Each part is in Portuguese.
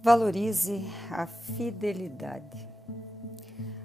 Valorize a fidelidade.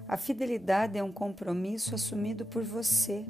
A fidelidade é um compromisso assumido por você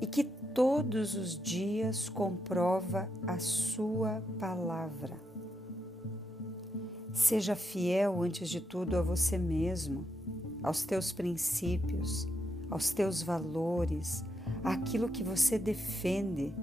e que todos os dias comprova a sua palavra. Seja fiel antes de tudo a você mesmo, aos teus princípios, aos teus valores, àquilo que você defende.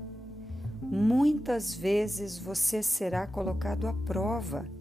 Muitas vezes você será colocado à prova.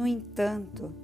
No entanto,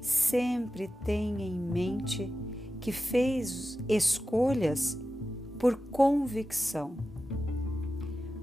sempre tenha em mente que fez escolhas por convicção.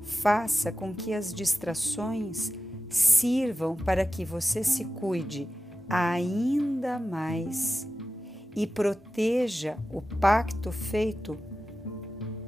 Faça com que as distrações sirvam para que você se cuide ainda mais e proteja o pacto feito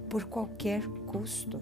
por qualquer custo.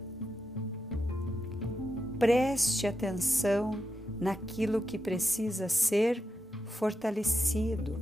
Preste atenção naquilo que precisa ser fortalecido.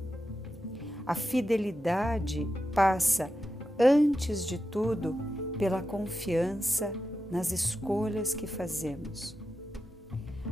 A fidelidade passa, antes de tudo, pela confiança nas escolhas que fazemos.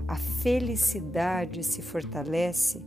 A felicidade se fortalece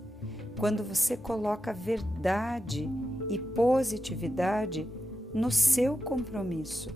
quando você coloca verdade e positividade no seu compromisso.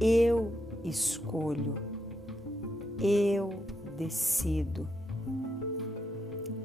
Eu escolho, eu decido.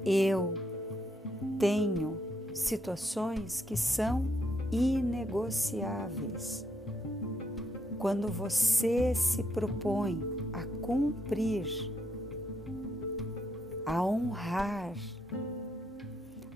Eu tenho situações que são inegociáveis. Quando você se propõe a cumprir, a honrar,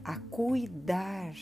a cuidar,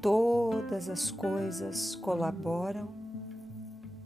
todas as coisas colaboram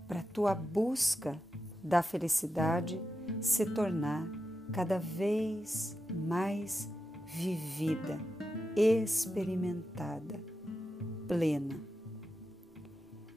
para a tua busca da felicidade se tornar cada vez mais vivida, experimentada, plena.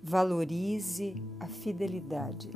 Valorize a fidelidade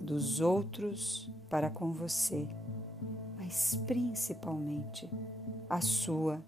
dos outros para com você, mas principalmente a sua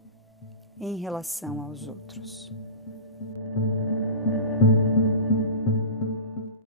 em relação aos outros.